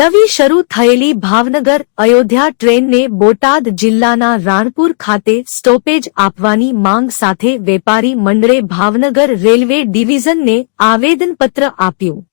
નવી શરૂ થયેલી ભાવનગર અયોધ્યા ટ્રેનને બોટાદ જિલ્લાના રાણપુર ખાતે સ્ટોપેજ આપવાની માંગ સાથે વેપારી મંડળે ભાવનગર રેલવે ડિવિઝનને આવેદનપત્ર આપ્યું.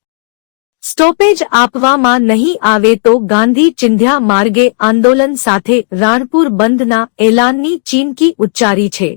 સ્ટોપેજ આપવામાં નહીં આવે તો ગાંધી ચિંધ્યા માર્ગે આંદોલન સાથે રાણપુર બંધના એલાનની ચીમકી ઉચ્ચારી છે.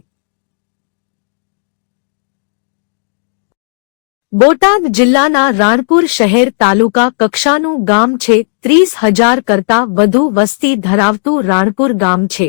બોટાદ જિલ્લાના રાણપુર શહેર તાલુકા કક્ષાનું ગામ છે. ત્રીસ હજાર કરતા વધુ વસ્તી ધરાવતું રાણપુર ગામ છે.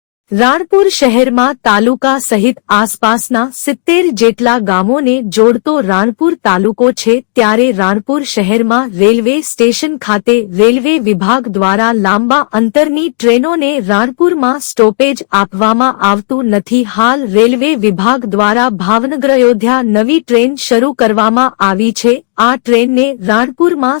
રાણપુર શહેરમાં તાલુકા સહિત આસપાસના સિત્તેર જેટલા ગામોને જોડતો રાણપુર તાલુકો છે ત્યારે રાણપુર શહેરમાં રેલવે સ્ટેશન ખાતે રેલવે વિભાગ દ્વારા લાંબા અંતરની ટ્રેનોને રાણપુરમાં સ્ટોપેજ આપવામાં આવતું નથી. હાલ રેલવે વિભાગ દ્વારા ભાવનગર અયોધ્યા નવી ટ્રેન શરૂ કરવામાં આવી છે. આ ટ્રેનને રાણપુરમાં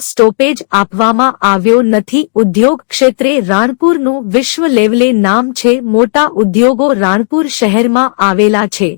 સ્ટોપેજ આપવામાં આવ્યો નથી. ઉદ્યોગ ક્ષેત્રે રાણપુરનું વિશ્વ લેવલે નામ છે. મોટા ઉદ્યોગો રાણપુર શહેરમાં આવેલા છે.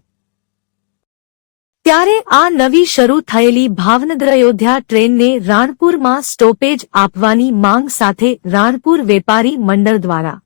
ત્યારે આ નવી શરૂ થયેલી ભાવનગર અયોધ્યા ટ્રેનને રાણપુરમાં સ્ટોપેજ આપવાની માંગ સાથે રાણપુર વેપારી મંડળ દ્વારા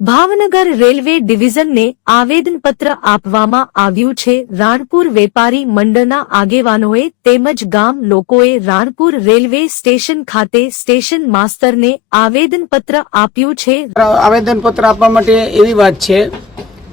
ભાવનગર રેલવે ડિવિઝનને આવેદનપત્ર આપવામાં આવ્યું છે. રાણપુર વેપારી મંડળના આગેવાનોએ તેમજ ગામ લોકોએ રાણપુર રેલવે સ્ટેશન ખાતે સ્ટેશન માસ્તરને આવેદનપત્ર આપ્યું છે. આવેદનપત્ર આપવા માટે એવી વાત છે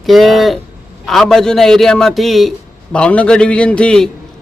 કે આ બાજુના એરિયામાંથી ભાવનગર ડિવિઝનથી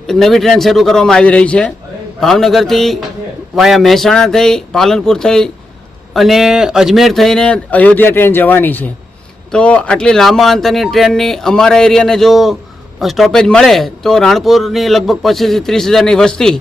એક નવી ટ્રેન શરૂ કરવામાં આવી રહી છે. ભાવનગરથી વાયા મહેસાણા થઈ, પાલનપુર થઈ અને અજમેર થઈને અયોધ્યા ટ્રેન જવાની છે. તો આટલી લાંબા અંતરની ટ્રેનની અમારા એરિયાને જો સ્ટોપેજ મળે, તો રાણપુરની લગભગ પચીસથી ત્રીસ હજારની વસ્તી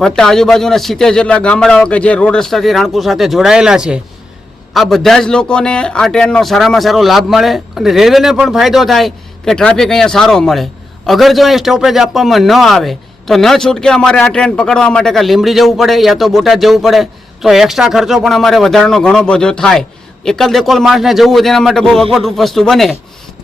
વત્તા આજુબાજુના સિત્તેર જેટલા ગામડાઓ કે જે રોડ રસ્તાથી રાણપુર સાથે જોડાયેલા છે, આ બધા જ લોકોને આ ટ્રેનનો સારામાં સારો લાભ મળે અને રેલવેને પણ ફાયદો થાય કે ટ્રાફિક અહીંયા સારો મળે. અગર જો અહીં સ્ટોપેજ આપવામાં ન આવે, તો ન છૂટકે અમારે આ ટ્રેન પકડવા માટે કાં લીંબડી જવું પડે યા તો બોટાદ જવું પડે તો એક્સ્ટ્રા ખર્ચો પણ અમારે વધારાનો ઘણો બધો થાય. એકલ દેકોલ માણસને જવું હોય તેના માટે બહુ અગવડરૂપ વસ્તુ બને.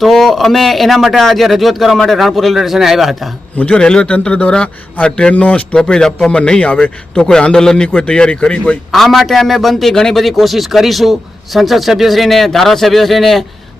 તો અમે એના માટે આજે રજૂઆત કરવા માટે રાણપુર રેલવે સ્ટેશને આવ્યા હતા. મુજબ રેલવે તંત્ર દ્વારા આ ટ્રેનનો સ્ટોપેજ આપવામાં નહીં આવે તો કોઈ આંદોલનની કોઈ તૈયારી કરી કોઈ? આ માટે અમે બનતી ઘણી બધી કોશિશ કરીશું. સંસદ સભ્યશ્રીને ધારાસભ્યશ્રીને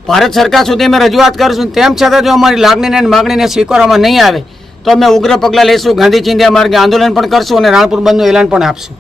ભારત સરકાર સુધી અમે રજૂઆત કરીશું. તેમ છતાં જો અમારી લાગણીને અને માગણીને સ્વીકારવામાં નહીં આવે તો અમે ઉગ્ર પગલાં લઈશું ગાંધી ચિંધ્યા માર્ગે આંદોલન પણ કરશું અને રાણપુર બંધનું એલાન પણ આપશું.